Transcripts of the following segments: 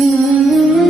मोहम्मद।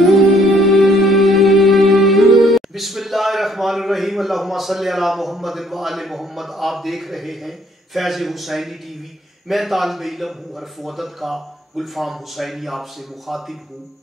आप देख रहे हैं फैज़ हुसैनी टीवी। मैं तालब इलम हूँ, हरफ का गुलफाम हुसैनी आपसे मुखातिब हूँ।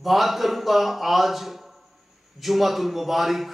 बात करूँगा आज जुमतुल मुबारक,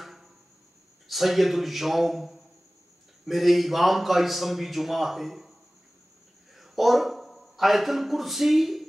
सैयदुल यौम। मेरे इमाम का इसम भी जुमा है। और आयतल कुर्सी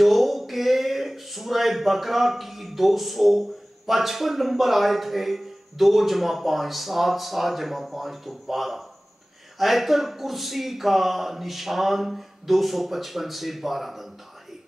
जो के सूरह बकरा की 255 नंबर आए थे दो जमा पाँच, सात सात जमा पाँच तो बारह। आयतल कुर्सी का निशान 255 से 12 बनता है।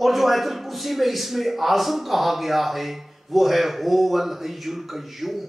और जो आयतल कुर्सी में इसमें आज़म कहा गया है, वो है हो वल हयुल कयूम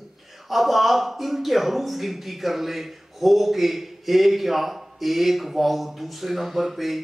अब आप इनके हरूफ गिनती कर ले, हो के, हे क्या, एक वाव दूसरे नंबर पे,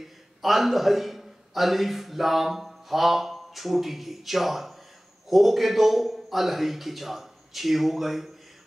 अल हई अलिफ, लाम, हा, छोटी के चार। हो के दो, अल हई के चार। छ हो गए।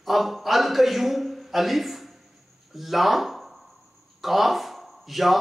अब अल कयूम अलिफ, लाम, काफ, या,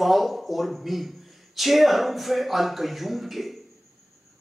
वाव और मीम। छह हरूफ है अल कयूम के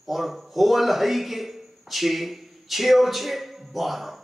और हो अल हई के छ। छ और छ, बारह।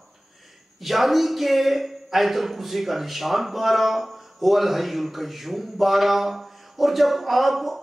यानी के आयतुल कुर्सी का निशान बारह, हो अल हई कयूम बारह। और जब आप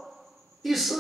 इस,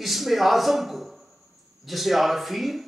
इसमें आज़म को, जिसे आरफीन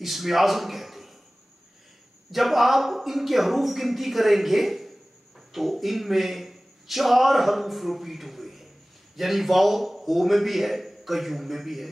इसमें आज़म कहते हैं। जब आप इनके हरूफ गिनती करेंगे तो इनमें चार हरूफ रिपीट हुए हैं। यानी वाओ हो में भी है, कयूम में भी है।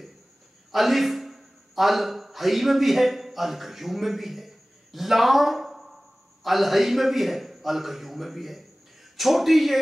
अलिफ, अल हई में भी है, अल कयूम में भी है। लाम, अल हई में भी है, अल कयूम में भी है। छोटी ये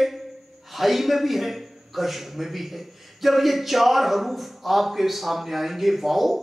हई में भी है कशू में भी है। जब ये चार हरूफ आपके सामने आएँगे, वाओ,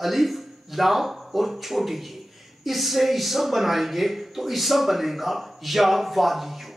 अलिफ, लाम और छोटी ये इससे इसम बनाएँगे तो इसम बनेगा या वालियो।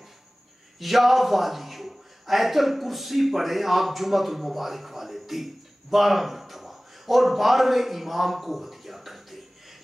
या वालियो। ऐतल कुर्सी पढ़े आप जुमत मुबारक वाले दिन, बारह मरतबा, और बारहवें इमाम को हदिया करते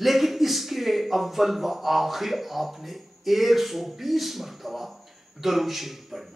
लेकिन इसके अव्वल व आखिर आपने 120 मरतबा दरूद शरीफ है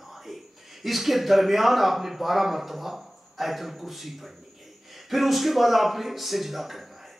इसके दरमियान आपने 12 मरतबा आयतल कुर्सी पढ़नी है। फिर उसके बाद आपने सिजदा करना है।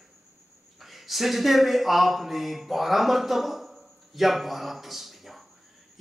सिजदे में आपने 12 मरतबा या बारह तस्वीर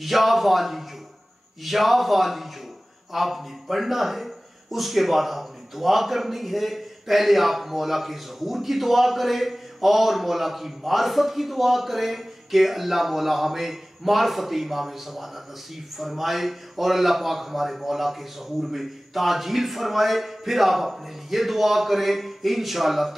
या वालियो या वालियो आपने पढ़ना है। उसके बाद आपने दुआ करनी है। पहले आप मौला के जहूर की दुआ करें और मौला की मार्फत की दुआ करें कि अल्लाह मौला हमें मार्फत इमाम जमाना नसीब फरमाए और अल्लाह पाक हमारे मौला के जहूर में ताजील फरमाए। फिर आप अपने लिए दुआ करें। इन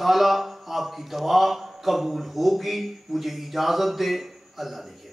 ताला आपकी दुआ कबूल होगी। मुझे इजाज़त दे। अल्लाह ने